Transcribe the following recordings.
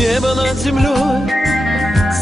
Небо над землей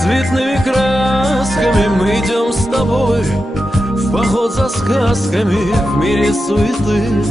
Цветными красками Мы идем с тобой. В поход за сказками В мире суеты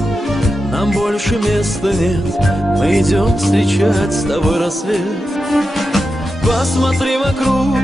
Нам больше места нет. Мы идем встречать с тобой рассвет. Посмотри вокруг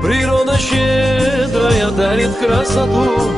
Природа щедрая дарит красоту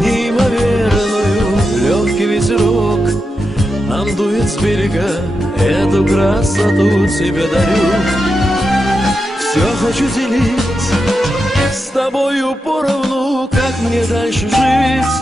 Неимоверную легкий ветерок Дует с берега Эту красоту тебе дарю Все хочу делить С тобою поровну Как мне дальше жить.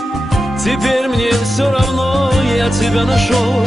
Теперь мне все равно Я тебя нашел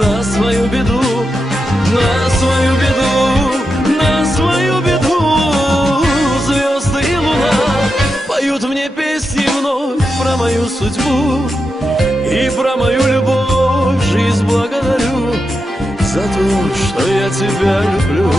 На свою беду На свою беду На свою беду. Звезды и луна Поют мне песни вновь Про мою судьбу И про мою любовь тебя люблю.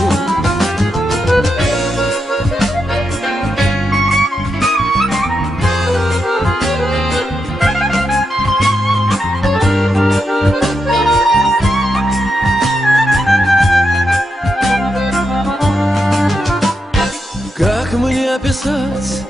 Как мне описать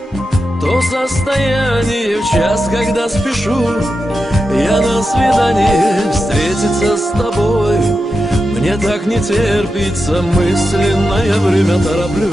то состояние в час, когда спешу? Я на свидание встретиться с тобой Мне так не терпится, мысленное время тороплю.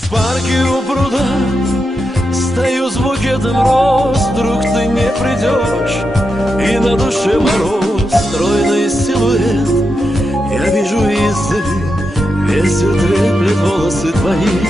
В парке у пруда стою с букетом роз. Вдруг ты не придешь, и на душе мороз. Стройный силуэт, я вижу издали Ветер треплет волосы твои.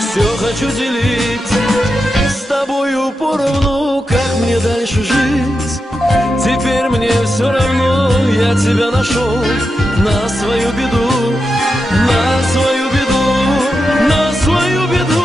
Все хочу делить с тобою поровну Как мне дальше жить Нашел на свою беду На свою беду На свою беду.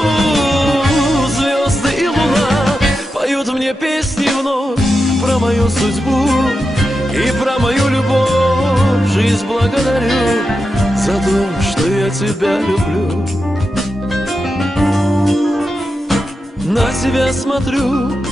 Звезды и луна Поют мне песни вновь Про мою судьбу И про мою любовь. Жизнь благодарю за то, что я тебя люблю. На тебя смотрю,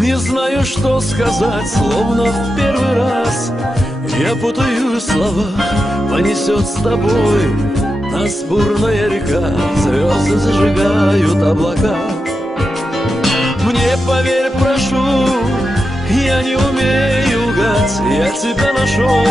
не знаю, что сказать Словно в первый раз я путаю слова Понесет с тобой нас бурная река Звезды зажигают облака. Мне поверь, прошу, я не умею лгать Я тебя нашел